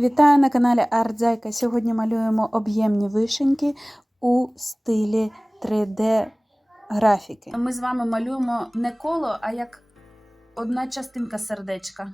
Вітаю на каналі Артзайка. Сьогодні малюємо об'ємні вишеньки у стилі 3D графіки. Ми з вами малюємо не коло, а як одна частинка сердечка.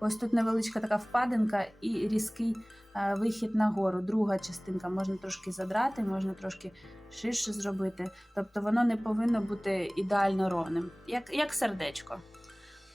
Ось тут невеличка така впадинка і різкий е, вихід нагору. Друга частинка можна трошки задрати, можна трошки ширше зробити. Тобто воно не повинно бути ідеально ровним, як, як сердечко.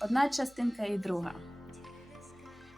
Одна частинка і друга.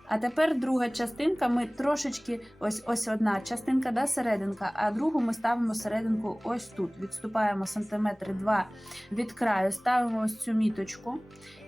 А тепер друга частинка. Ми трошечки, ось ось одна частинка, да, серединка, а другу ми ставимо серединку ось тут. Відступаємо сантиметри два від краю, ставимо ось цю міточку.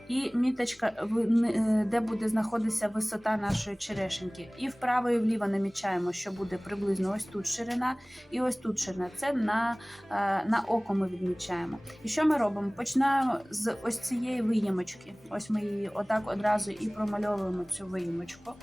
І міточка, е, де буде знаходитися висота нашої черешеньки. І вправо і вліво намічаємо, що буде приблизно ось тут ширина і ось тут ширина. Це на, е, на око ми відмічаємо. І що ми робимо? Починаємо з ось цієї виємочки. Ось ми її отак одразу і промальовуємо цю виємочку.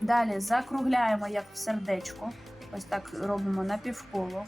Далі закругляємо як в сердечко. Ось так робимо напівколо.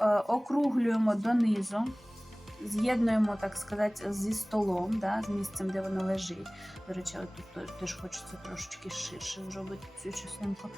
Е, округлюємо донизу. З'єднуємо, так сказати, зі столом, да, з місцем, де воно лежить. До речі, тут теж- хочеться трошечки ширше зробити цю частинку.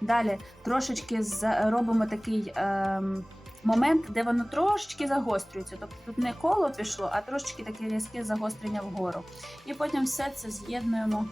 Далі трошечки робимо такий ем, момент, де воно трошечки загострюється. Тобто тут не коло пішло, а трошечки таке різке загострення вгору. І потім все це з'єднуємо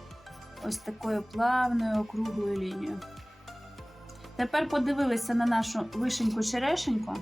ось такою плавною округлою лінією. Тепер подивилися на нашу вишеньку черешеньку.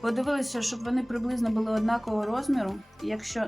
Подивилися, щоб вони приблизно були однакового розміру. Якщо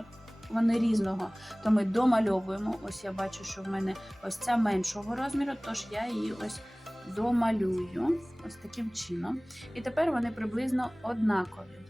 вони різного, то ми домальовуємо. Ось я бачу, що в мене ось ця меншого розміру, тож я її ось домалюю ось таким чином. І тепер вони приблизно однакові.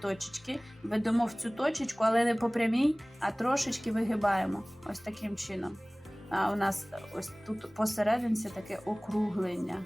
Точечки. Ведемо в цю точечку, але не по прямій, а трошечки вигибаємо ось таким чином. А у нас ось тут посерединці таке округлення.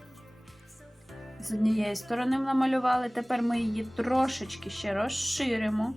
З однієї сторони намалювали, тепер ми її трошечки ще розширимо,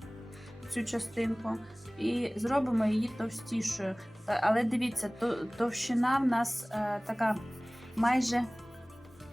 цю частинку, і зробимо її товстішою. Але дивіться, товщина в нас е, така майже,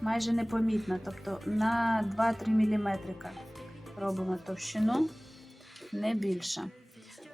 майже непомітна, тобто на 2-3 мм робимо товщину, не більше.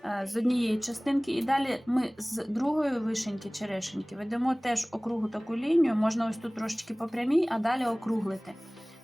Е, З однієї частинки, і далі ми з другої вишеньки черешеньки ведемо теж округу таку лінію. Можна ось тут трошечки по прямій, а далі округлити.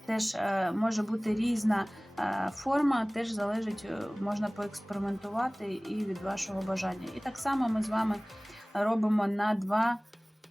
Теж е, може бути різна е, форма, теж залежить, можна поекспериментувати і від вашого бажання. І так само ми з вами робимо на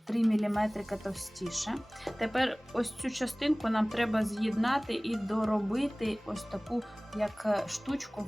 2-3 мм товстіше. Тепер ось цю частинку нам треба з'єднати і доробити ось таку як штучку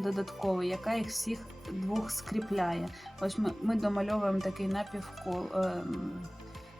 додаткову, яка їх всіх двох скріпляє. Ось ми, ми домальовуємо такий напівкол, ем,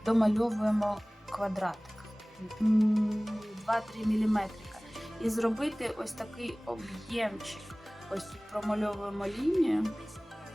домальовуємо квадратик. 2-3 мм. І зробити ось такий об'ємчик. Ось промальовуємо лінію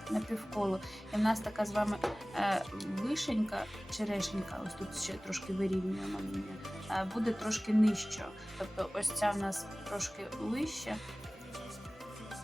напівколо. І в нас така з вами е, вишенька, черешенька, ось тут ще трошки вирівнюємо лінію, е, буде трошки нижче. Тобто ось ця в нас трошки вища,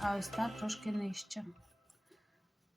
а ось та трошки нижча.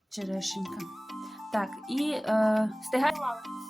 Черешенька. Так, і е, встигай.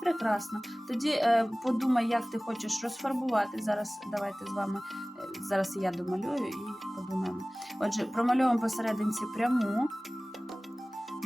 Прекрасно. Тоді е, подумай, як ти хочеш розфарбувати. Зараз давайте з вами. е, зараз я домалюю і подумаємо. Отже, промальовуємо посерединці пряму.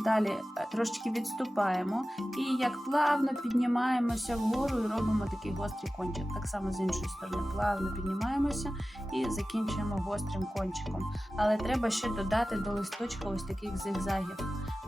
Далі е, трошечки відступаємо і як плавно піднімаємося вгору і робимо такий гострий кончик. Так само з іншої сторони, плавно піднімаємося і закінчуємо гострим кончиком. Але треба ще додати до листочка ось таких зигзагів.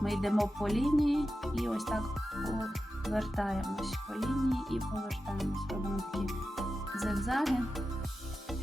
Ми йдемо по лінії і ось так повертаємось по лінії і повертаємось. Робимо такі зигзаги.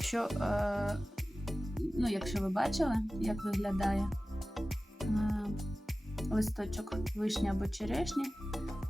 Що, е, ну, якщо ви бачили, як виглядає листочок вишні або черешні,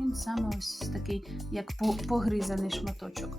він саме ось такий, як погризаний шматочок.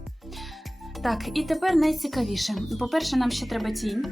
Так, і тепер найцікавіше. По-перше, нам ще треба тінь.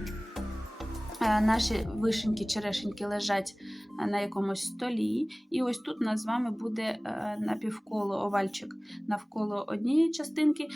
Е, Наші вишеньки, черешеньки лежать е, на якомусь столі. І ось тут у нас з вами буде е, напівколо овальчик навколо однієї частинки,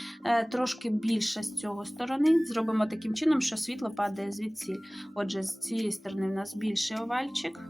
трошки більше з цього сторони. Зробимо таким чином, що світло падає звідси. Отже, з цієї сторони в нас більший овальчик,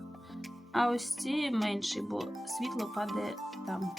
а ось ці менші, бо світло падає там.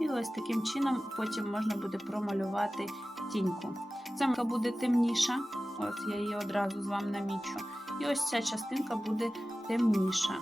І ось таким чином потім можна буде промалювати тіньку. Ця буде темніша. Ось я її одразу з вами намічу. І ось ця частинка буде темніша.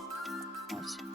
Ось.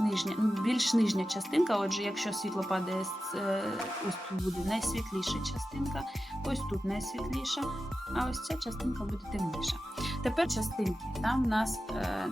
Нижня, більш нижня частинка. Отже, якщо світло падає, е, ось тут буде найсвітліша частинка, ось тут найсвітліша, а ось ця частинка буде темніша. Тепер частинки. Там в нас е,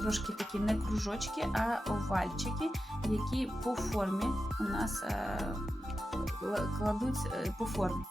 трошки такі не кружочки, а овальчики, які по формі у нас е, кладуть е, по формі.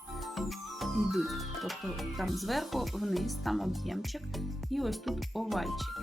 Йдуть. Тобто там зверху вниз, там об'ємчик, і ось тут овальчик.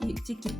І тільки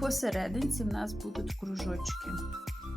посерединці в нас будуть кружочки.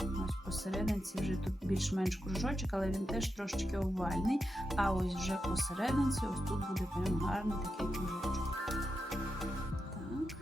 Ось посерединці вже тут більш-менш кружочок, але він теж трошечки овальний. А ось вже посерединці, ось тут буде прям гарний такий кружочок. Так.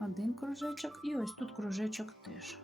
Один кружечок, і ось тут кружечок теж.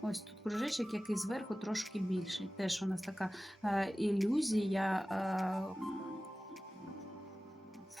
Ось тут кружечок, який зверху трошки більший. Теж у нас така е, ілюзія е,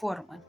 форми.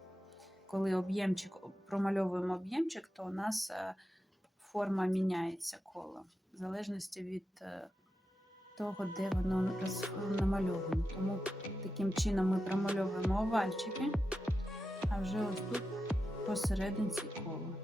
Коли об'ємчик промальовуємо об'ємчик, то у нас е, форма міняється коло, в залежності від е, того, де воно намальовано. Тому таким чином ми промальовуємо овальчики, а вже ось тут посерединці коло.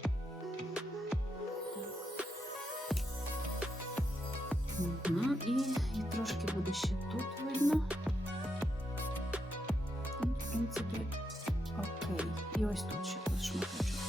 Угу. І, і трошки буде ще тут видно. І, в принципі, окей. І ось тут ще тут шматочок.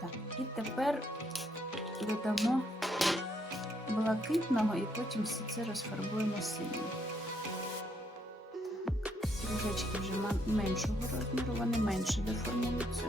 Так, і тепер додамо блакитного і потім все це розфарбуємо синім. Кружечки вже меншого розміру, вони менше деформуються.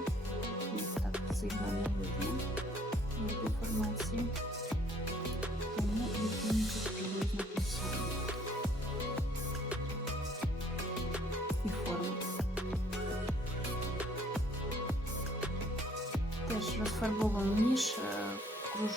Їх так сильно не видно деформації.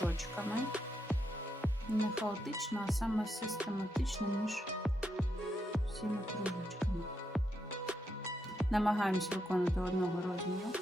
Кружочками. Не хаотично, а саме систематично між всіма кружочками. Намагаємось виконати одного розміру.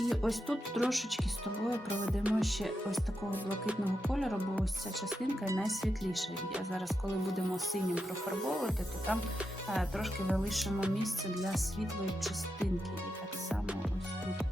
І ось тут трошечки з тобою проведемо ще ось такого блакитного кольору, бо ось ця частинка найсвітліша. Я зараз, коли будемо синім профарбовувати, то там е, трошки залишимо місце для світлої частинки. І так ось тут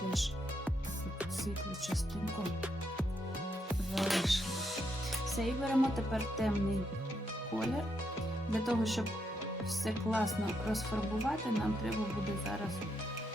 теж світлу частинку залишимо. Все, і беремо тепер темний колір. Для того, щоб все класно розфарбувати, нам треба буде зараз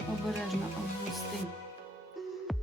обережно обвести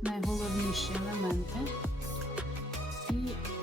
найголовніші елементи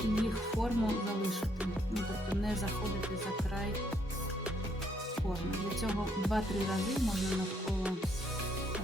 і їх форму залишити. Ну, тобто не заходити за край форми. Для цього 2-3 рази можна навколо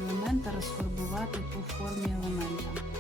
елемента розфарбувати по формі елемента.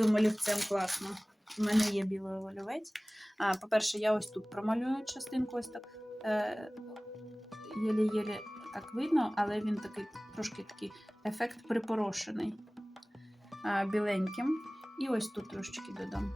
Білим олівцем класно. У мене є білий олівець. По-перше, я ось тут промалюю частинку, ось так е, єлі-єлі так видно, але він такий трошки такий ефект припорошений біленьким. І ось тут трошечки додам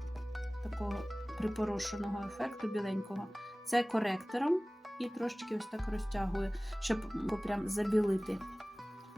такого припорошеного ефекту біленького. Це коректором і трошечки ось так розтягую, щоб прям забілити.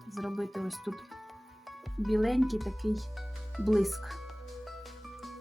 Зробити ось тут біленький такий блиск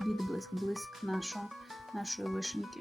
відблиск, блиск нашого, нашої вишеньки.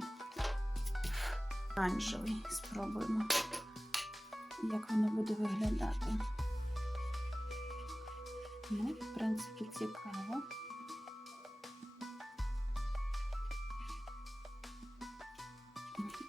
Оранжевий. Спробуємо, як воно буде виглядати. Ну, в принципі, цікаво.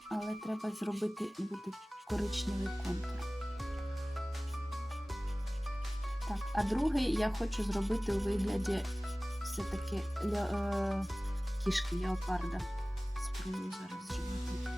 Але треба зробити буде коричневий контур. Так, а другий я хочу зробити у вигляді все-таки е, э, кішки леопарда. Спробую зараз зробити.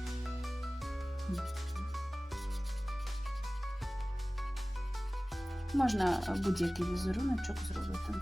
Можна э, будь-який візеруночок зробити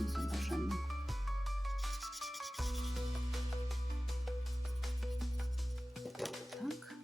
за. Так.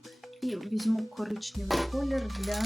І візьму коричневий колір для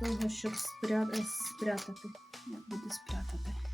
того, щоб э, спрятати, як буде спрятати.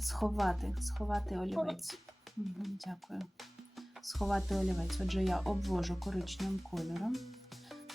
Сховати, сховати олівець. Угу, дякую. Сховати олівець. Отже, я обвожу коричневим кольором.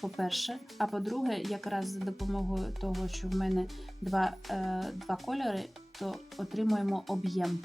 По-перше, а по-друге, якраз за допомогою того, що в мене два, е, два кольори, то отримуємо об'єм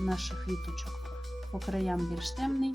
наших віточок. По краям більш темний,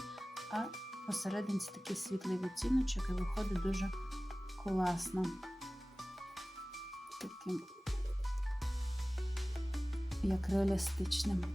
а посерединці такий світлий відтіночок і виходить дуже класно. Таким як реалістичним.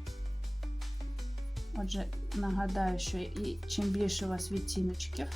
Отже, нагадаю, що і чим більше у вас відтіночків,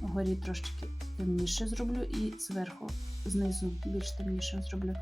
вгорі трошки темніше зроблю, і зверху, знизу більш темніше зроблю.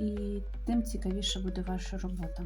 І тим цікавіше буде ваша робота.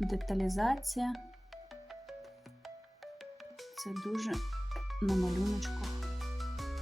Деталізація. Це дуже на малюночках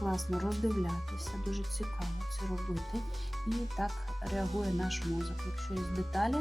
класно роздивлятися, дуже цікаво це робити. І так реагує наш мозок. Якщо є деталі,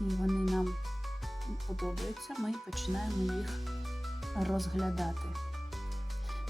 і вони нам подобаються, ми починаємо їх розглядати.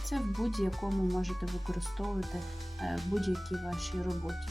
Це в будь-якому можете використовувати е, в будь-якій вашій роботі.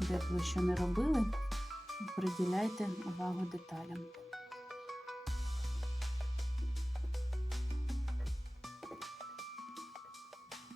Де б ви що не робили, приділяйте увагу деталям.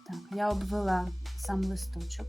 Так, я обвела сам листочок.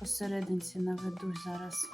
Посерединці наведу зараз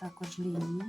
також лінії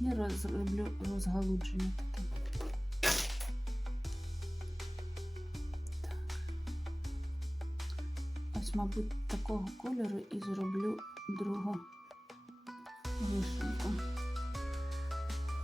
і розроблю розгалудження таке. Так. Ось, мабуть, такого кольору і зроблю другу вишеньку.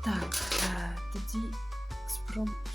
Так, е, тоді спробую.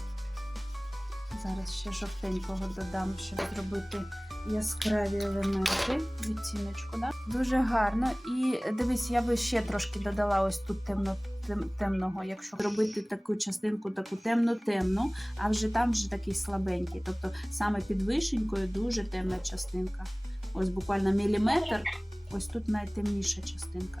Зараз ще жовтенького додам, щоб зробити яскраві елементи. Відтіночку, да? Дуже гарно. І дивись, я би ще трошки додала ось тут темно, тем, темного, якщо робити таку частинку, таку темно-темну, а вже там вже такий слабенький. Тобто саме під вишенькою дуже темна частинка. Ось буквально міліметр, ось тут найтемніша частинка.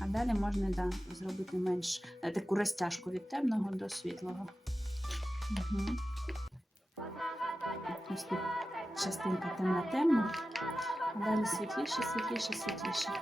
А далі можна да, зробити менш е, таку розтяжку від темного до світлого. Угу. Ось тут частинка темна-темна, а далі світліше, світліше, світліше.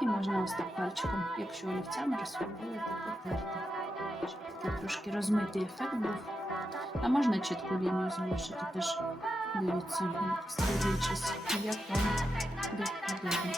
І можна ось так пальчиком, якщо олівцями розфарбувати, потерти. Щоб трошки розмитий ефект був. А можна чітку лінію залишити теж дивіться, дивлячись, як вам до вподоби.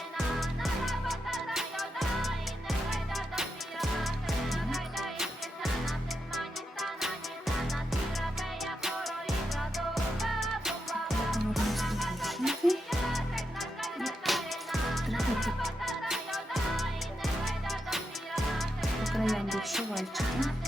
По краям відшивальчики. Ось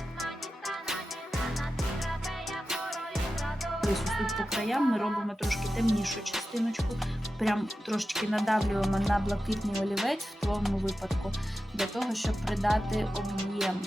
краям ми робимо трошки темнішу частиночку, прям трошечки надавлюємо на блакитний олівець в твоєму випадку, для того, щоб придати об'єм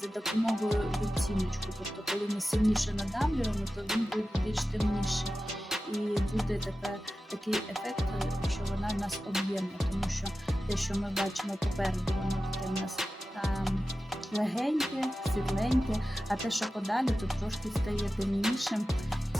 за допомогою відтіночку. Тобто, коли ми сильніше надавлюємо, то він буде більш темніший. І буде така, такий ефект, що вона нас об'ємна, тому що те, що ми бачимо попереду, воно таке в нас там легеньке, світленьке, а те, що подалі, то трошки стає темнішим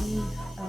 і е,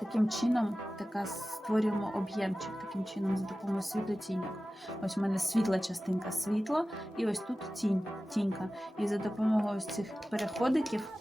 таким чином така створюємо об'ємчик, таким чином за допомогою світлотіньок. Ось у мене світла частинка світло, і ось тут тінь, тінька. І за допомогою ось цих переходиків,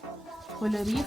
кольорів,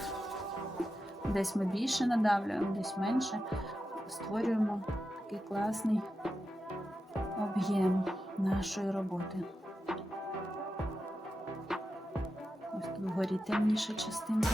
десь ми більше надавлюємо, десь менше, створюємо такий класний об'єм нашої роботи. Вгорі темніша частинка.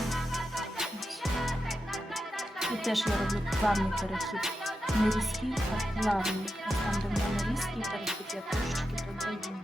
І теж я роблю плавний перехід. Не різкий, а плавний. Ось там, де мене різкий перехід, я трошечки додаю.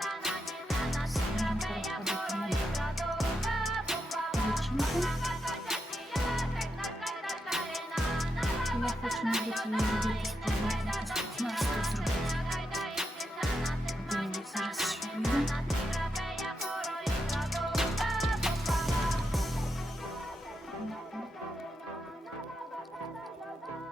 Я хочу, мабуть, її робити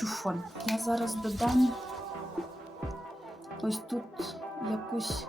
Хочу. Я зараз додам ось тут якусь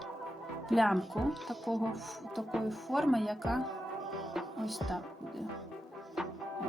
плямку такого, такої форми, яка ось так буде.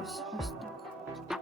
Ось ось так.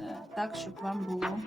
Е, Так, щоб вам було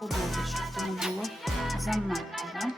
до щоб це не було занадто. Да?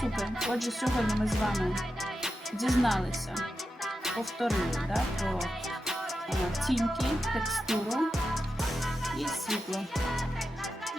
Супер. Отже, сьогодні ми з вами дізналися, повторили да, про тіньки, текстуру і світло.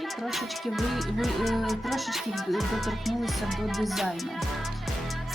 І трошечки ви, ви е, трошечки доторкнулися до дизайну.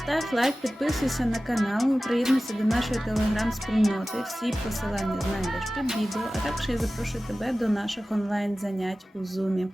Став лайк, підписуйся на канал, приєднуйся до нашої телеграм-спільноти. Всі посилання знайдеш під відео, а також я запрошую тебе до наших онлайн-занять у Zoom.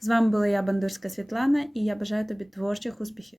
З вами була я, Бандурська Світлана, і я бажаю тобі творчих успіхів.